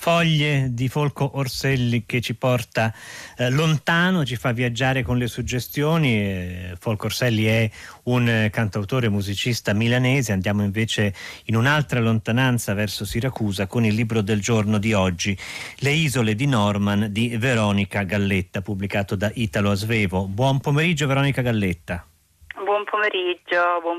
Foglie di Folco Orselli che ci porta eh, lontano, ci fa viaggiare con le suggestioni. Eh, Folco Orselli è un eh, cantautore musicista milanese. Andiamo invece in un'altra lontananza verso Siracusa con il libro del giorno di oggi, Le isole di Norman di Veronica Galletta, pubblicato da Italo Asvevo. Buon pomeriggio Veronica Galletta. Buon pomeriggio, buon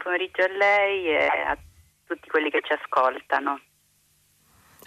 pomeriggio a lei e a tutti quelli che ci ascoltano.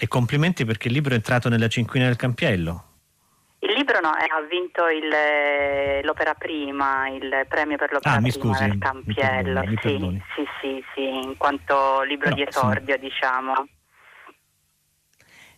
E complimenti perché il libro è entrato nella cinquina del Campiello. Il libro no, eh, ha vinto il, eh, l'opera prima, il premio per l'opera ah, prima scusi, del Campiello. Mi perdoni, mi sì, sì, sì, sì, in quanto libro no, di esordio, sì. diciamo.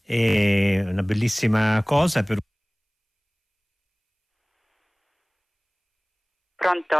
È una bellissima cosa per Pronto?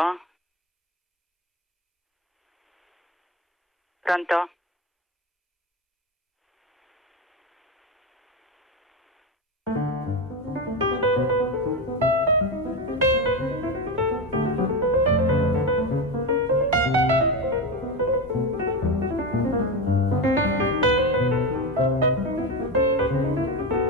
Pronto?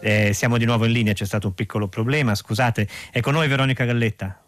Eh, siamo di nuovo in linea, c'è stato un piccolo problema, scusate. È con noi Veronica Galletta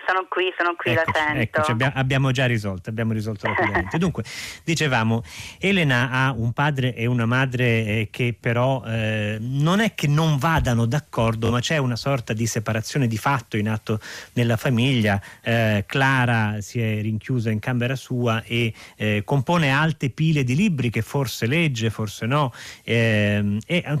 sono qui, sono qui, eccoci, la sento. Eccoci, abbiamo, abbiamo, già risolto, abbiamo risolto rapidamente. Dunque, dicevamo, Elena ha un padre e una madre eh, che però eh, non è che non vadano d'accordo, ma c'è una sorta di separazione di fatto in atto nella famiglia. Eh, Clara si è rinchiusa in camera sua e eh, compone alte pile di libri che forse legge, forse no, ehm, e a un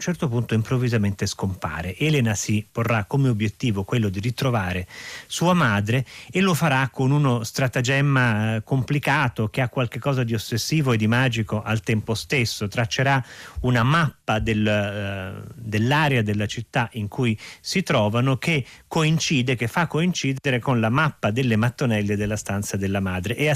certo punto improvvisamente scompare. Elena si porrà come obiettivo quello di ritrovare sua madre padre e lo farà con uno stratagemma eh, complicato che ha qualcosa di ossessivo e di magico al tempo stesso. Traccerà una mappa del, uh, dell'area della città in cui si trovano che coincide, che fa coincidere con la mappa delle mattonelle della stanza della madre e a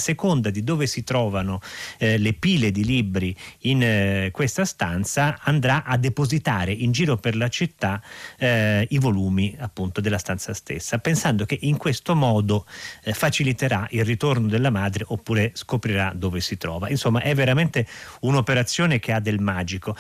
seconda di dove si trovano eh, le pile di libri in eh, questa stanza andrà a depositare in giro per la città eh, i volumi appunto della stanza stessa, pensando che in questo modo eh, faciliterà il ritorno della madre oppure scoprirà dove si trova. Insomma, è veramente un'operazione che ha del magico.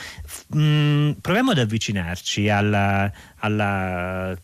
Mm, proviamo ad avvicinarci alla, alla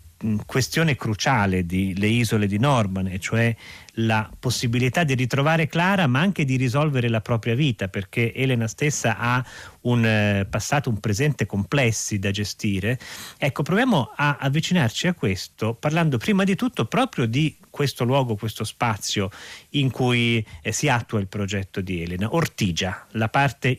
questione cruciale delle isole di Norman, cioè la possibilità di ritrovare Clara ma anche di risolvere la propria vita perché Elena stessa ha un eh, passato, un presente complessi da gestire. Ecco, proviamo a avvicinarci a questo parlando prima di tutto proprio di questo luogo, questo spazio in cui eh, si attua il progetto di Elena. Ortigia, la parte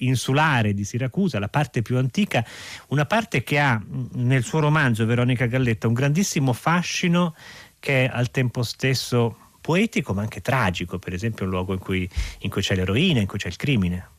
insulare di Siracusa, la parte più antica, una parte che ha nel suo romanzo Veronica Galletta un grandissimo fascino che è al tempo stesso poetico ma anche tragico, per esempio un luogo in cui, in cui c'è l'eroina, in cui c'è il crimine.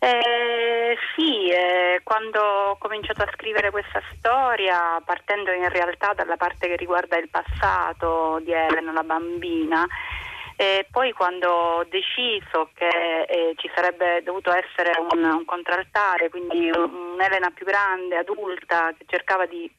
Eh, sì, eh, quando ho cominciato a scrivere questa storia, partendo in realtà dalla parte che riguarda il passato di Elena, la bambina, e poi quando ho deciso che eh, ci sarebbe dovuto essere un, un contraltare, quindi un'Elena più grande, adulta, che cercava di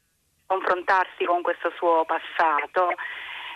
confrontarsi con questo suo passato,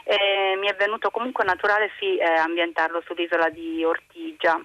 e mi è venuto comunque naturale sì, eh, ambientarlo sull'isola di Ortigia,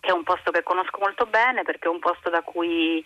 che è un posto che conosco molto bene perché è un posto da cui,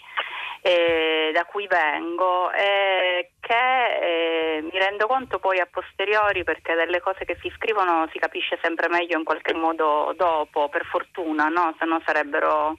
eh, da cui vengo e che eh, mi rendo conto poi a posteriori perché delle cose che si scrivono si capisce sempre meglio in qualche modo dopo, per fortuna, no? se no sarebbero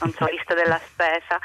non so, liste della spesa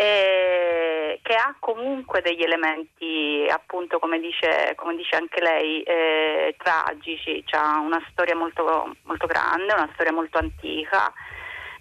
eh, che ha comunque degli elementi, appunto come dice, come dice anche lei, eh, tragici, ha una storia molto, molto, grande, una storia molto antica,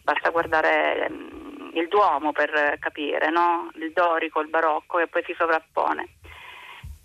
basta guardare um, il Duomo per capire, no? il dorico, il barocco che poi si sovrappone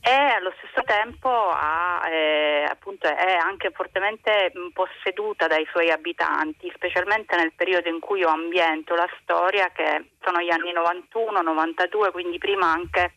e allo stesso tempo ha, eh, appunto, è anche fortemente posseduta dai suoi abitanti, specialmente nel periodo in cui io ambiento la storia, che sono gli anni 91-92, quindi prima anche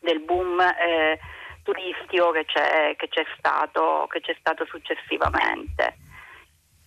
del boom eh, turistico che c'è, che, c'è stato, che c'è stato successivamente.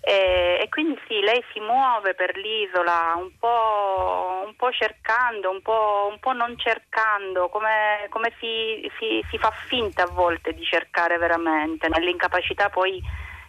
E, e, quindi sì, lei si muove per l'isola un po', un po cercando, un po', un po', non cercando, come, come si, si, si, fa finta a volte di cercare veramente, nell'incapacità poi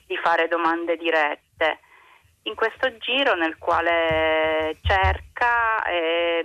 di fare domande dirette. In questo giro nel quale cerca, eh,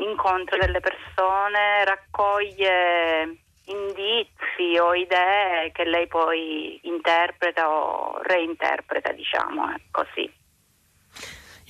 incontra delle persone, raccoglie indizi o idee che lei poi interpreta o reinterpreta, diciamo, così.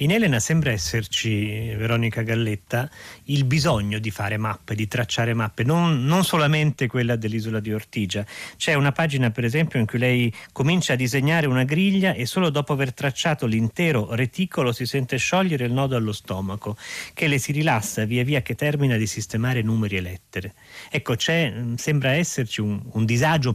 In Elena sembra esserci, Veronica Galletta, il bisogno di fare mappe, di tracciare mappe, non, non, solamente quella dell'isola di Ortigia. C'è una pagina, per esempio, in cui lei comincia a disegnare una griglia e solo dopo aver tracciato l'intero reticolo si sente sciogliere il nodo allo stomaco, che le si rilassa via via che termina di sistemare numeri e lettere. Ecco, sembra esserci un, un disagio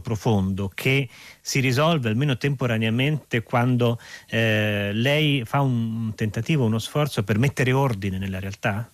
profondo che si risolve almeno temporaneamente quando eh, lei fa un tentativo, uno sforzo per mettere ordine nella realtà?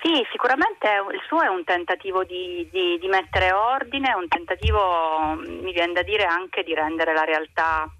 Sì, sicuramente il suo è un tentativo di, di, di, mettere ordine, un tentativo, mi viene da dire, anche di rendere la realtà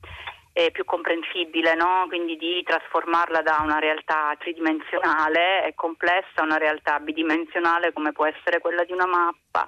eh, più comprensibile, no? quindi di trasformarla da una realtà tridimensionale e complessa a una realtà bidimensionale come può essere quella di una mappa.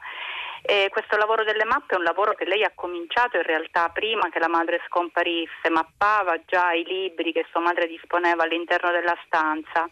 E questo lavoro delle mappe è un lavoro che lei ha cominciato in realtà prima che la madre scomparisse, mappava già i libri che sua madre disponeva all'interno della stanza.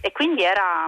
E quindi era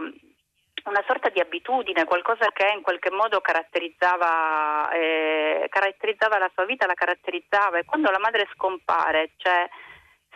una sorta di abitudine, qualcosa che in qualche modo caratterizzava, eh, caratterizzava la sua vita, la caratterizzava. E quando la madre scompare c'è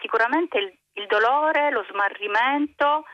sicuramente il, il dolore, lo smarrimento,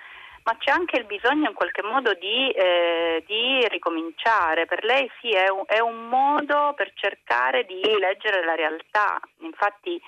ma c'è anche il bisogno in qualche modo di, eh, di ricominciare. Per lei sì, è un, è un, modo per cercare di leggere la realtà. Infatti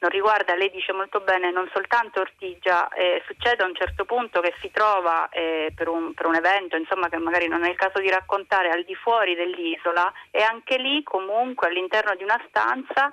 non riguarda, lei dice molto bene, non soltanto Ortigia, eh, succede a un certo punto che si trova eh, per, un, per, un, evento, insomma che magari non è il caso di raccontare, al di fuori dell'isola e anche lì comunque all'interno di una stanza,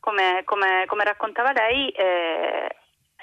come, come, come raccontava lei, eh,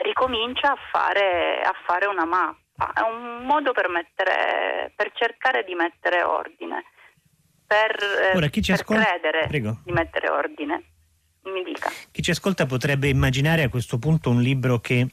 ricomincia a fare, a fare una mappa è un modo per, mettere, per cercare di mettere ordine, per, eh, Ora, chi ci per ascolta... credere Prego. di mettere ordine. Mi dica. Chi ci ascolta potrebbe immaginare a questo punto un libro che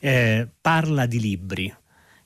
eh, parla di libri,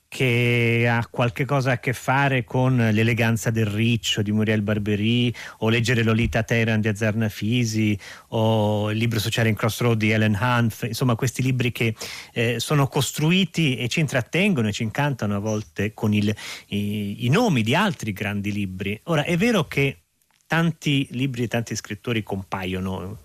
che ha qualche cosa a che fare con l'eleganza del riccio di Muriel Barbery o leggere Lolita Teheran di Azzarna Fisi o il libro sociale in Crossroad di Ellen Hanf, insomma questi libri che eh, sono costruiti e ci intrattengono e ci incantano a volte con il, i, i nomi di altri grandi libri. Ora è vero che tanti libri e tanti scrittori compaiono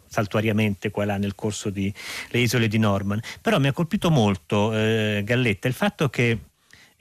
saltuariamente qua là nel corso di Le isole di Norman, però mi ha colpito molto eh, Galletta il fatto che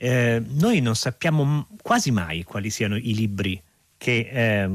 eh, noi non sappiamo quasi mai quali siano i libri che, eh,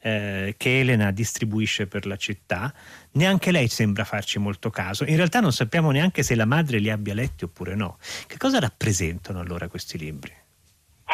eh, che Elena distribuisce per la città, neanche lei sembra farci molto caso. In realtà non sappiamo neanche se la madre li abbia letti oppure no. Che cosa rappresentano allora questi libri?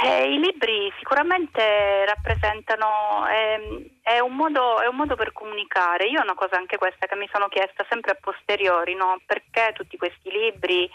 Eh, I libri sicuramente rappresentano, eh, è, un modo, è, un modo, per comunicare. Io ho una cosa anche questa che mi sono chiesta sempre a posteriori, no? perché tutti questi libri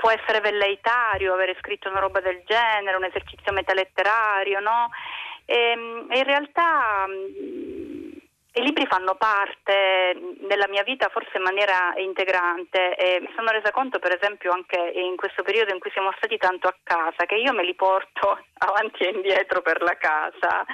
può essere velleitario avere scritto una roba del genere, un esercizio metaletterario, no? E, ehm, in realtà mm, i libri fanno parte della mia vita forse in maniera integrante e mi sono resa conto per esempio anche in questo periodo in cui siamo stati tanto a casa che io me li porto avanti e indietro per la casa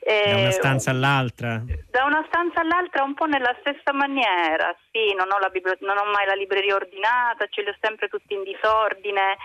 da una stanza all'altra? Da una stanza all'altra un po' nella stessa maniera, sì, non ho, bibli- non ho mai la libreria ordinata, ce li ho sempre tutti in disordine.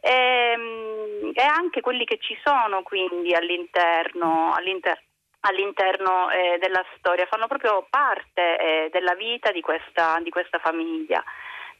E, ehm, e anche quelli che ci sono quindi all'interno, all'inter- all'interno eh, della storia fanno proprio parte eh, della vita di questa, di questa famiglia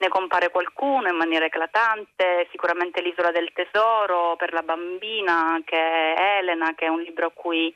ne compare qualcuno in maniera eclatante, sicuramente l'isola del tesoro per la bambina che è Elena, che è un libro a cui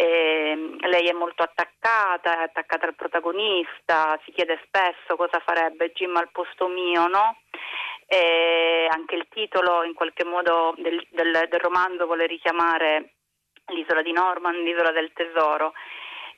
eh, lei è molto attaccata, è attaccata al protagonista, si chiede spesso cosa farebbe Jim al posto mio, no? E anche il titolo in qualche modo del, del, del romanzo vuole richiamare l'isola di Norman, l'isola del tesoro.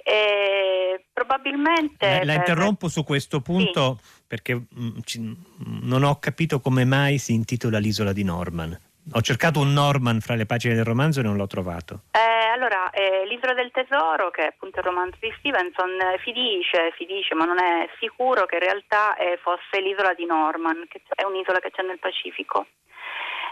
E probabilmente. La, interrompo su questo punto sì. perché mh, mm, ci, non ho capito come mai si intitola l'isola di Norman. Ho cercato un Norman fra le pagine del romanzo e non l'ho trovato. Eh, allora, eh, L'isola del tesoro, che è appunto il romanzo di Stevenson, eh, si dice, si dice, ma non è sicuro che in realtà eh, fosse l'isola di Norman, che è un'isola che c'è nel Pacifico.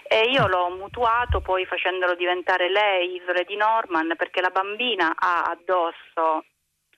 E io l'ho mutuato poi facendolo diventare lei Isole di Norman perché la bambina ha addosso,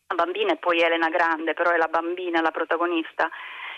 la bambina e poi Elena Grande, però è la bambina la protagonista,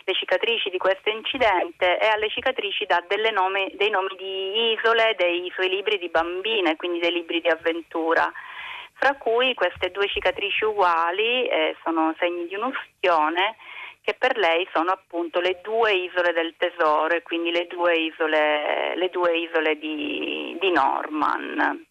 le cicatrici di questo incidente e alle cicatrici dà nome, dei nomi di isole dei suoi libri di bambine, quindi dei libri di avventura, fra cui queste due cicatrici uguali eh, sono segni di un'ustione che per lei sono appunto le due isole del tesoro e quindi le due isole, le due isole di, di Norman.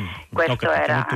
Mm, Questa era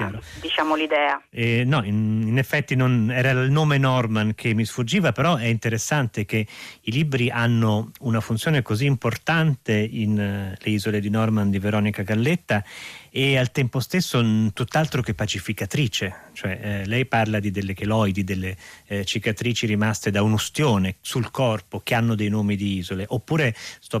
diciamo, l'idea. Eh, no, in, in, effetti non era il nome Norman che mi sfuggiva, però è interessante che i libri hanno una funzione così importante in uh, Le isole di Norman di Veronica Galletta e al tempo stesso tutt'altro che pacificatrice, cioè eh, lei parla di delle cheloidi, delle eh, cicatrici rimaste da un'ustione sul corpo che hanno dei nomi di isole, oppure sto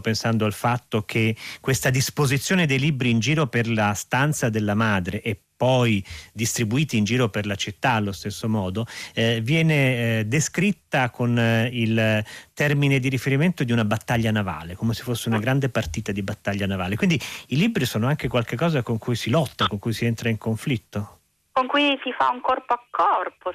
pensando al fatto che questa disposizione dei libri in giro per la stanza della madre e poi distribuiti in giro per la città allo stesso modo, eh, viene eh, descritta con eh, il termine di riferimento di una battaglia navale, come se fosse una grande partita di battaglia navale. Quindi i libri sono anche qualcosa con cui si lotta, con cui si entra in conflitto. Con cui si fa un corpo a corpo,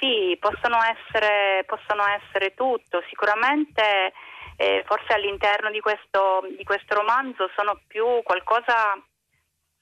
sì, possono essere, possono essere tutto. Sicuramente eh, forse all'interno di questo, di questo romanzo sono più qualcosa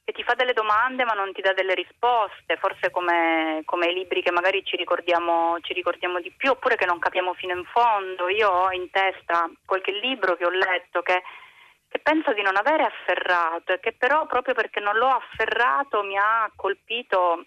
che ti fa delle domande ma non ti dà delle risposte, forse come, come i libri che magari ci ricordiamo, ci ricordiamo, di più oppure che non capiamo fino in fondo. Io ho in testa qualche libro che ho letto che, che penso di non avere afferrato e che però proprio perché non l'ho afferrato mi ha colpito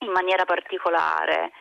in maniera particolare.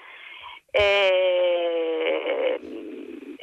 E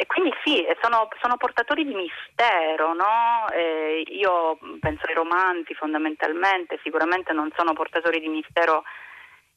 e quindi sì, sono, sono, portatori di mistero, no? eh, io penso ai romanzi fondamentalmente, sicuramente non sono portatori di mistero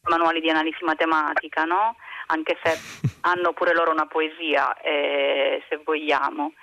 manuali di analisi matematica, no? anche se hanno pure loro una poesia, eh, se vogliamo.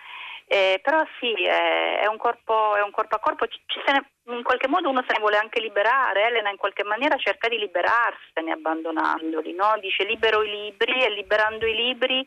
Eh, però sì, è, un corpo, è, un corpo, a corpo, ci, ci ne, in qualche modo uno se ne vuole anche liberare, Elena in qualche maniera cerca di liberarsene abbandonandoli, no? dice libero i libri e liberando i libri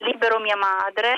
libero mia madre,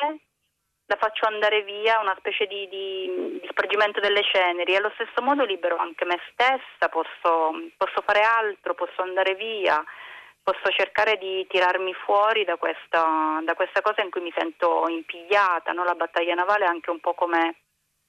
la faccio andare via, una specie di, di, di spargimento delle ceneri, allo stesso modo libero anche me stessa, posso, posso, fare altro, posso andare via, posso cercare di tirarmi fuori da questa, da questa cosa in cui mi sento impigliata, no? la battaglia navale è anche un po' come,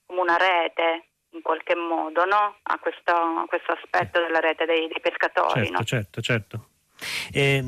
come una rete in qualche modo, no? ha questo, questo, aspetto della rete dei, dei pescatori. Certo, no? certo, certo. E,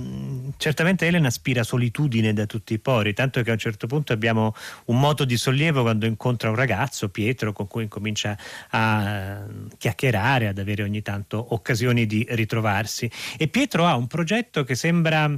certamente Elena aspira solitudine da tutti i pori, tanto che a un certo punto abbiamo un moto di sollievo quando incontra un ragazzo, Pietro, con cui incomincia a chiacchierare, ad avere ogni tanto occasioni di ritrovarsi. E Pietro ha un progetto che sembra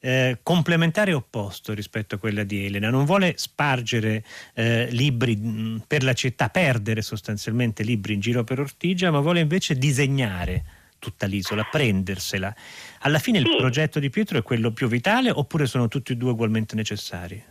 eh, complementare e opposto rispetto a quella di Elena. Non vuole spargere eh, libri mh, per la città, perdere sostanzialmente libri in giro per Ortigia, ma vuole invece disegnare tutta l'isola, prendersela. Alla fine sì. il progetto di Pietro è quello più vitale oppure sono tutti e due ugualmente necessari?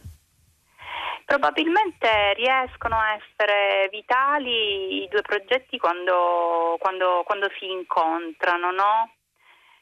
Probabilmente riescono a essere vitali i due progetti quando, quando, quando si incontrano, no?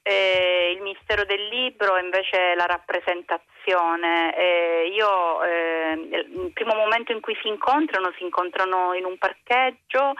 eh, il mistero del libro invece la rappresentazione. Eh, io eh, il primo momento in cui si incontrano, si incontrano in un parcheggio,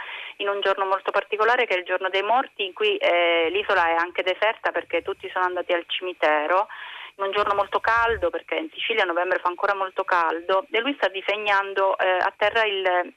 in un giorno molto particolare che è il giorno dei morti, in cui eh, l'isola è anche deserta perché tutti sono andati al cimitero. In un giorno molto caldo, perché in Sicilia a novembre fa ancora molto caldo, e lui sta disegnando eh, a terra il,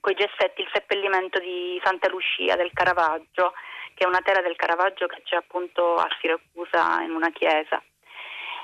coi gessetti il seppellimento di Santa Lucia del Caravaggio che è una tela del Caravaggio che c'è appunto a Siracusa in una chiesa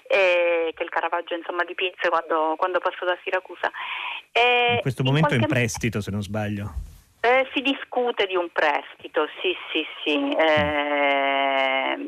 e che il Caravaggio insomma dipinse quando, quando passò da Siracusa. E in questo momento in qualche... è in prestito se non sbaglio. Eh, si discute di un prestito, sì sì sì. Eh,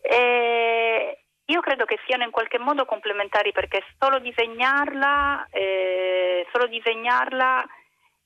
eh, io credo che siano in qualche modo complementari perché solo disegnarla, eh, solo disegnarla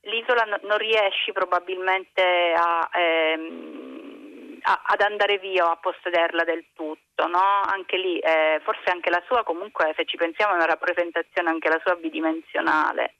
l'isola non riesci probabilmente a, ehm, a, ad andare via o a possederla del tutto, no? Anche lì, eh, forse anche la sua comunque, se ci pensiamo, è una rappresentazione anche la sua bidimensionale.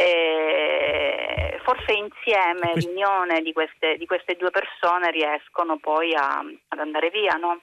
Eh, forse insieme l'unione di queste, di queste, due persone riescono poi a, ad andare via, no?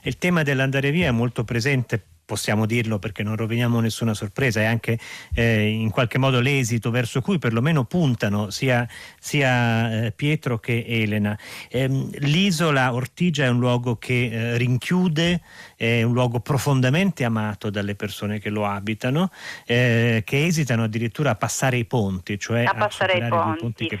Il tema dell'andare via è molto presente possiamo dirlo perché non roviniamo nessuna sorpresa, è anche eh, in qualche modo l'esito verso cui perlomeno puntano sia, sia eh, Pietro che Elena. Eh, l'isola Ortigia è un luogo che eh, rinchiude, è un luogo profondamente amato dalle persone che lo abitano, eh, che esitano addirittura a passare i ponti, cioè a, a passare i ponti, ponti che,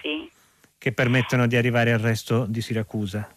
sì. che permettono di arrivare al resto di Siracusa.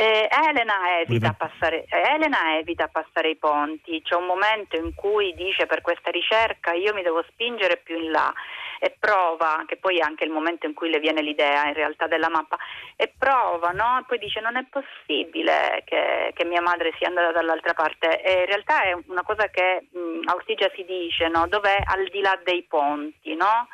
Eh, Elena, evita passare, eh, Elena evita passare i ponti, c'è un momento in cui dice per questa ricerca io mi devo spingere più in là e prova, che poi è anche il momento in cui le viene l'idea in realtà della mappa, e prova, no? E poi dice non è possibile che, che, mia madre sia andata dall'altra parte. E in realtà è una cosa che mh, a Ortigia si dice, no? Dov'è al di là dei ponti, no?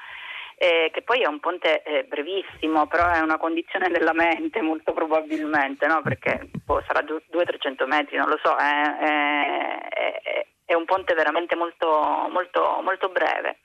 Eh, che poi è un ponte eh, brevissimo, però è una condizione della mente molto probabilmente, no? perché boh, sarà 200-300 metri, non lo so, è, è, è, un ponte veramente molto, molto, molto breve.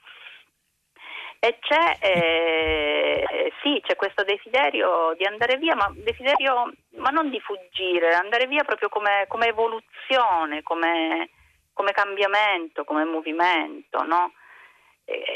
E c'è, eh, sì, c'è questo desiderio di andare via, ma desiderio, ma non di fuggire, andare via proprio come, come evoluzione, come, come cambiamento, come movimento, no?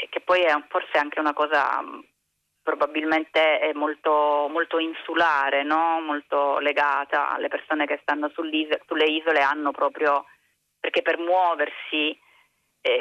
Che poi è forse anche una cosa mm, probabilmente molto, molto insulare, no? molto legata alle persone che stanno sulle isole, hanno proprio, perché per muoversi,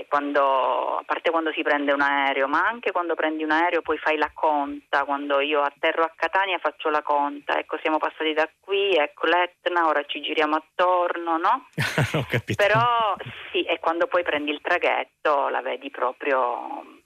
quando, a parte quando si prende un aereo, ma anche quando prendi un aereo poi fai la conta, quando io atterro a Catania faccio la conta, ecco siamo passati da qui, ecco l'Etna, ora ci giriamo attorno, no? Ho capito. Però sì, e quando poi prendi il traghetto la vedi proprio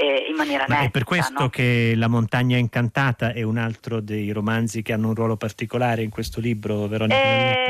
eh, in maniera netta. è per questo no? che La montagna incantata è un altro dei romanzi che hanno un ruolo particolare in questo libro, Veronica? Ehm,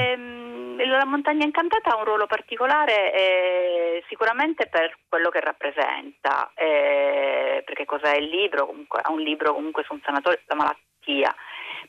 la montagna incantata ha un ruolo particolare eh, sicuramente per quello che rappresenta, eh, perché cos'è il libro? Comunque, è un libro comunque su un sanatorio, la malattia,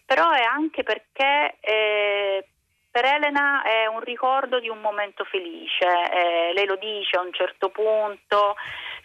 però è anche perché eh, per Elena è un ricordo di un momento felice, eh, lei lo dice a un certo punto,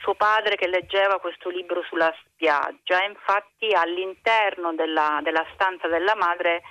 suo padre che leggeva questo libro sulla spiaggia, infatti all'interno della, della stanza della madre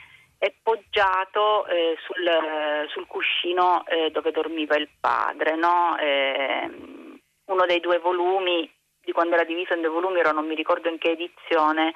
è poggiato eh, sul, sul, cuscino eh, dove dormiva il padre, no? Ehm, uno dei due volumi, di quando era diviso in due volumi, ero non mi ricordo in che edizione,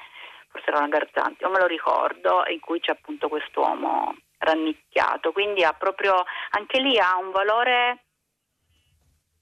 forse era una Garzanti, non me lo ricordo, in cui c'è appunto quest'uomo rannicchiato, quindi ha proprio anche lì ha un valore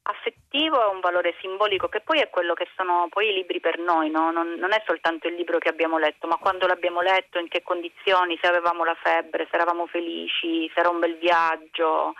affettivo e un valore simbolico che poi è quello che sono poi i libri per noi, no? non, non, è soltanto il libro che abbiamo letto, ma quando l'abbiamo letto, in che condizioni, se avevamo la febbre, se eravamo felici, se era un bel viaggio,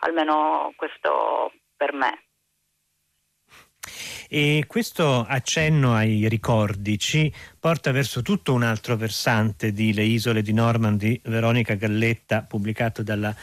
almeno questo per me. E questo accenno ai ricordi ci porta verso tutto un altro versante di Le isole di Normandy, Veronica Galletta, pubblicato dalla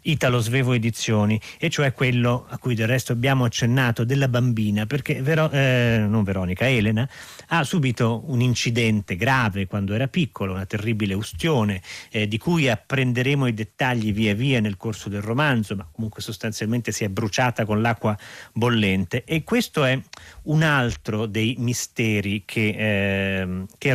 Italo Svevo Edizioni, e cioè quello a cui del resto abbiamo accennato della bambina, perché Vero, eh, non Veronica, Elena ha subito un incidente grave quando era piccolo, una terribile ustione, eh, di cui apprenderemo i dettagli via via nel corso del romanzo, ma comunque sostanzialmente si è bruciata con l'acqua bollente. E questo è un altro dei misteri che, eh, che il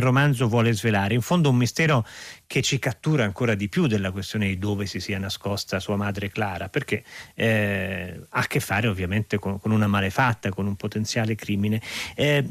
romanzo vuole svelare. In fondo un mistero che ci cattura ancora di più della questione di dove si sia nascosta sua madre Clara, perché eh, ha a che fare ovviamente con, con, una malefatta, con un potenziale crimine. Eh,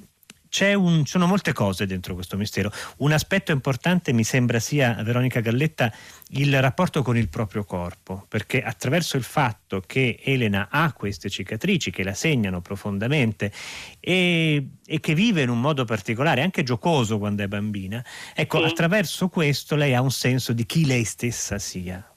un, sono molte cose dentro questo mistero. Un aspetto importante mi sembra sia, Veronica Galletta, il rapporto con il proprio corpo, perché attraverso il fatto che Elena ha queste cicatrici che la segnano profondamente e, e che vive in un modo particolare, anche giocoso quando è bambina, ecco, sì. attraverso questo lei ha un senso di chi lei stessa sia.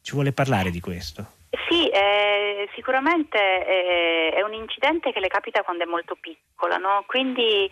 Ci vuole parlare di questo? Sì, eh, sicuramente eh, è un incidente che le capita quando è molto piccola, no? quindi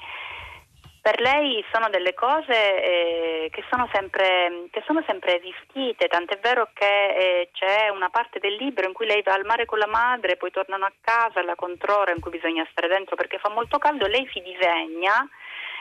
per lei sono delle cose eh, che, sono sempre, che, sono sempre, esistite, tant'è vero che eh, c'è una parte del libro in cui lei va al mare con la madre, poi tornano a casa, la controra in cui bisogna stare dentro perché fa molto caldo, lei si disegna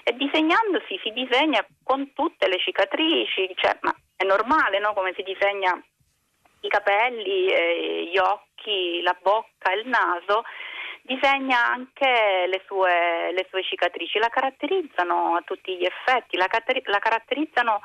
e disegnandosi si disegna con tutte le cicatrici, cioè, ma è normale no? come si disegna i capelli, eh, gli occhi, la bocca, il naso, disegna anche le sue, le sue, cicatrici, la caratterizzano a tutti gli effetti, la, la caratterizzano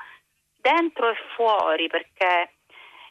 dentro e fuori perché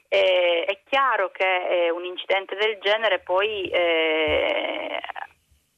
eh, è chiaro che eh, un incidente del genere poi eh,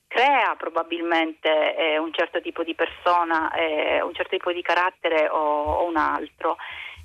crea probabilmente eh, un certo tipo di persona, eh, un certo tipo di carattere o, o, un altro.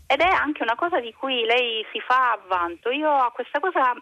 Ed è anche una cosa di cui lei si fa avvanto. Io a questa cosa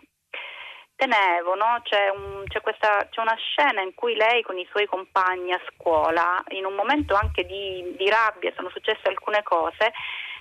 tenevo, no? c'è, un, c'è, questa, c'è, una scena in cui lei con i suoi compagni a scuola, in un momento anche di, di rabbia, sono successe alcune cose,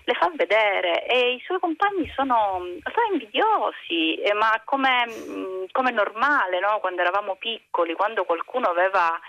le fa vedere e i suoi compagni sono, sono invidiosi, eh, ma come, mm, come normale no? quando eravamo piccoli, quando qualcuno aveva,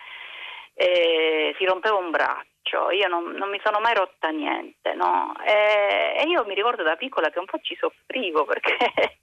eh, si rompeva un braccio, io non, non mi sono mai rotta niente no? e, e io mi ricordo da piccola che un po' ci soffrivo perché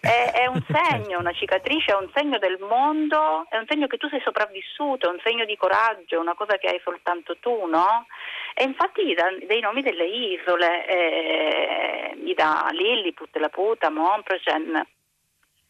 è, è, un segno, una cicatrice, è un segno del mondo, è un segno che tu sei sopravvissuto, è un segno di coraggio, una cosa che hai soltanto tu, no? E infatti gli dà dei nomi delle isole, eh, gli dà Lilliput, Laputa, Montprocen,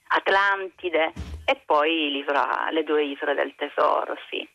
Atlantide e poi le due isole del tesoro, sì.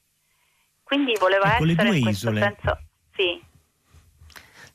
Quindi voleva ecco, essere in questo isole. senso... Sì.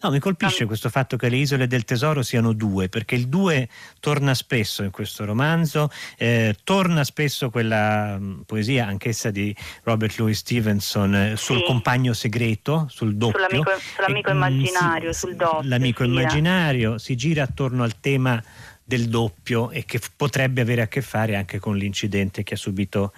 No, mi colpisce questo fatto che le isole del tesoro siano due, perché il due torna spesso in questo romanzo, eh, torna spesso quella mh, mm, poesia, anch'essa di Robert Louis Stevenson, eh, sul sì. compagno segreto, sul doppio. Sull'amico, sull'amico e, immaginario, sì, sul doppio. L'amico sì, immaginario si gira attorno al tema del doppio e che potrebbe avere a che fare anche con l'incidente che ha subito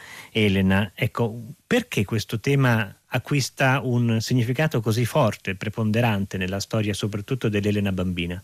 Elena. Ecco, perché questo tema acquista un significato così forte, preponderante nella storia soprattutto dell'Elena bambina?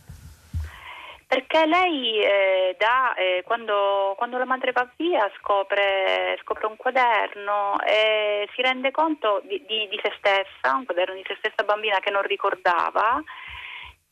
Perché lei eh, da, eh, quando, quando, la madre va via scopre, scopre, un quaderno e si rende conto di, di, di se stessa, un quaderno di se stessa bambina che non ricordava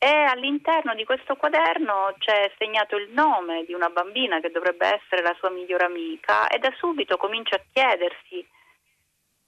e all'interno di questo quaderno c'è segnato il nome di una bambina che dovrebbe essere la sua migliore amica e da subito comincia a chiedersi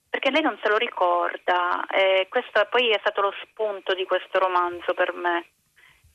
perché lei non se lo ricorda e questo poi è stato lo spunto di questo romanzo per me.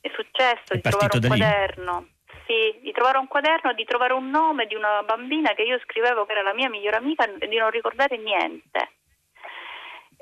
È successo è di trovare un quaderno. Sì, di trovare un quaderno, di trovare un nome di una bambina che io scrivevo che era la mia migliore amica e di non ricordare niente.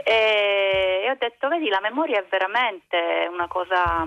E, e ho detto, vedi, la memoria è veramente una cosa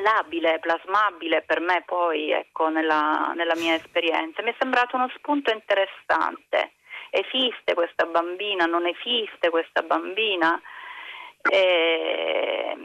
labile, plasmabile per me poi, ecco, nella, nella mia esperienza. Mi è sembrato uno spunto interessante. Esiste questa bambina, non esiste questa bambina? E,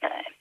eh,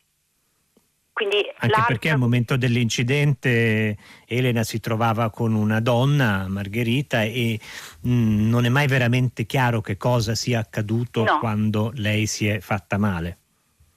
quindi Anche perché al momento dell'incidente Elena si trovava con una donna, Margherita, e mh, mm, non è mai veramente chiaro che cosa sia accaduto no. quando lei si è fatta male.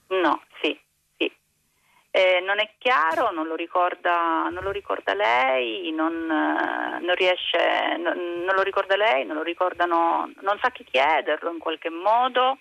No, sì, sì. Eh, non è chiaro, non lo ricorda, non lo ricorda lei, non, eh, non riesce, non, non, lo ricorda lei, non lo ricordano, non sa chi chiederlo in qualche modo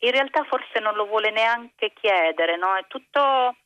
in realtà forse non lo vuole neanche chiedere, no? È tutto,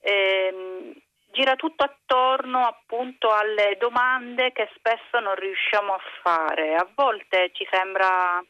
ehm, gira tutto attorno appunto alle domande che spesso non riusciamo a fare. A volte ci sembra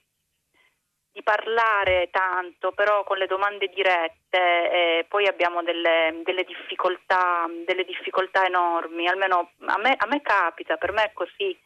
di parlare tanto, però con le domande dirette eh, poi abbiamo delle, delle, difficoltà, delle difficoltà enormi, almeno a me, a me capita, per me è così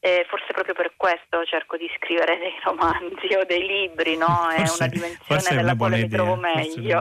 e forse proprio per questo cerco di scrivere dei romanzi o dei libri, no? È una dimensione nella quale mi trovo meglio.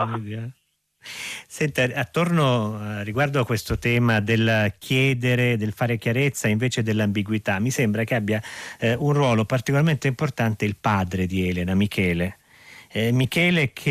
Senta, attorno eh, riguardo a questo tema del chiedere, del fare chiarezza invece dell'ambiguità, mi sembra che abbia eh, un ruolo particolarmente importante il padre di Elena, Michele. Eh, Michele che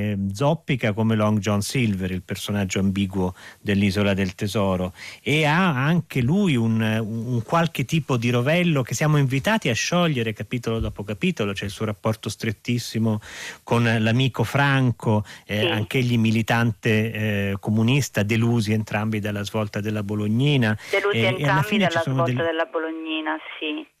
eh, zoppica come Long John Silver, il personaggio ambiguo dell'Isola del Tesoro, e ha anche lui un, un, qualche tipo di rovello che siamo invitati a sciogliere capitolo dopo capitolo, c'è il suo rapporto strettissimo con l'amico Franco, eh, sì. anch'egli militante eh, comunista, delusi entrambi dalla svolta della Bolognina. Delusi e, entrambi dalla svolta delle... della Bolognina, sì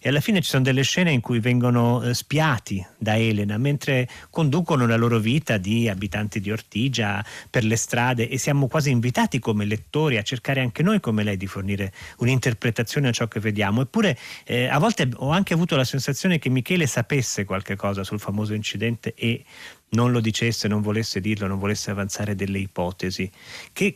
e alla fine ci sono delle scene in cui vengono eh, spiati da Elena mentre conducono la loro vita di abitanti di Ortigia per le strade e siamo quasi invitati come lettori a cercare anche noi come lei di fornire un'interpretazione a ciò che vediamo eppure eh, a volte ho anche avuto la sensazione che Michele sapesse qualche cosa sul famoso incidente e non lo dicesse, non volesse dirlo, non volesse avanzare delle ipotesi. Che,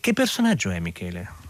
che personaggio è Michele?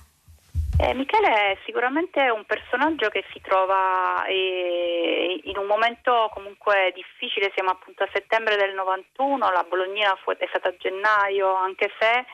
Eh, Michele è sicuramente un personaggio che si trova eh, in un momento comunque difficile, siamo appunto a settembre del 91, la Bolognina fu, è stata a gennaio, anche se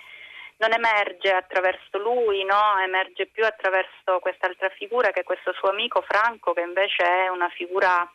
non emerge attraverso lui, no? emerge più attraverso quest'altra figura che è questo suo amico Franco che invece è una figura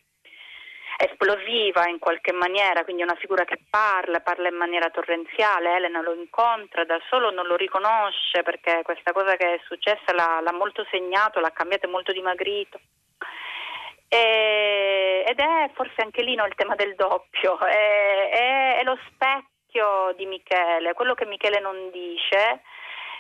esplosiva in qualche maniera, quindi una figura che parla, parla in maniera torrenziale, Elena lo incontra, da solo non lo riconosce perché questa cosa che è successa l'ha, l'ha molto segnato, l'ha cambiato molto dimagrito. E, ed è forse anche lì no, il tema del doppio, è, è, è lo specchio di Michele, quello che Michele non dice.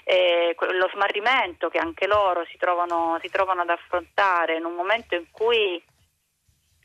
Eh, lo smarrimento che anche loro si trovano, si trovano, ad affrontare in un momento in cui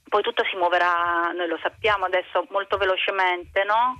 poi tutto si muoverà, noi lo sappiamo adesso molto velocemente, no?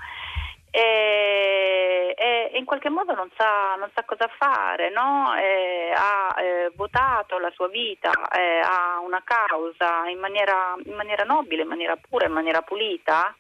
E, e, in qualche modo non sa, non sa cosa fare, no? ha eh, votato la sua vita, eh, ha una causa in maniera, in maniera, nobile, in maniera pura, in maniera pulita.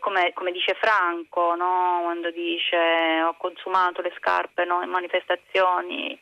Come, come, dice Franco, no? quando dice ho consumato le scarpe in manifestazioni,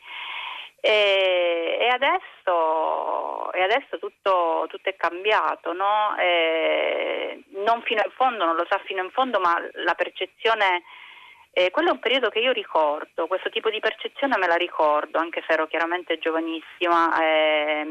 e, e, adesso, e adesso tutto, tutto, è cambiato, no? non fino in fondo, non lo sa fino in fondo, ma la percezione, eh, quello è un periodo che io ricordo, questo tipo di percezione me la ricordo, anche se ero chiaramente giovanissima, eh,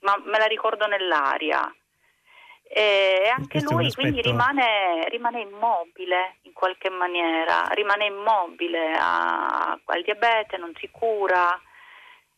ma me la ricordo nell'aria. E anche lui quindi rimane, rimane, immobile in qualche maniera, rimane immobile a, al diabete, non si cura,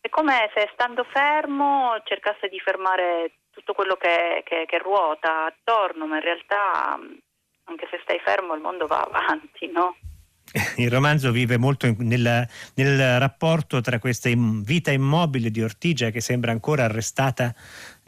è come se stando fermo cercasse di fermare tutto quello che, che, che ruota attorno, ma in realtà anche se stai fermo il mondo va avanti, no? Il romanzo vive molto nel, nel rapporto tra questa vita immobile di Ortigia che sembra ancora arrestata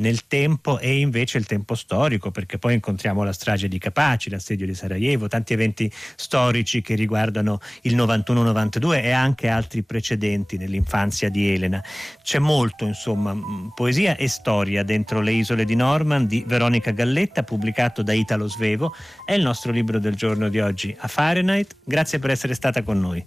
nel tempo e invece il tempo storico, perché poi incontriamo la strage di Capaci, l'assedio di Sarajevo, tanti eventi storici che riguardano il 91-92 e anche altri precedenti nell'infanzia di Elena. C'è molto, insomma, poesia e storia dentro le isole di Norman di Veronica Galletta, pubblicato da Italo Svevo. È il nostro libro del giorno di oggi a Fahrenheit. Grazie per essere stata con noi.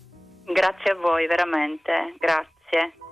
Grazie a voi, veramente. Grazie.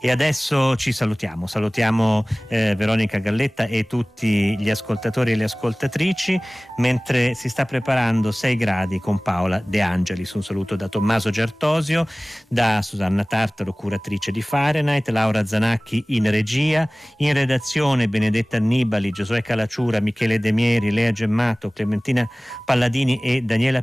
E adesso ci salutiamo, salutiamo eh, Veronica Galletta e tutti gli ascoltatori e le ascoltatrici mentre si sta preparando 6 gradi con Paola De Angelis. Un saluto da Tommaso Gertosio, da Susanna Tartaro, curatrice di Fahrenheit, Laura Zanacchi in regia, in redazione Benedetta Annibali, Giosuè Calacciura, Michele Demieri, Lea Gemmato, Clementina Palladini e Daniela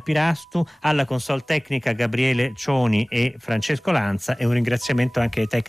Pirastu, alla consol tecnica Gabriele Cioni e Francesco Lanza e un ringraziamento anche ai tecnici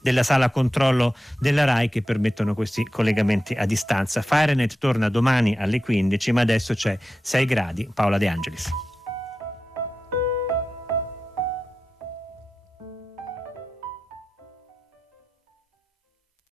della sala controllo della RAI che permettono questi collegamenti a distanza. Fahrenheit torna domani alle 15, ma adesso c'è 6 gradi. Paola De Angelis.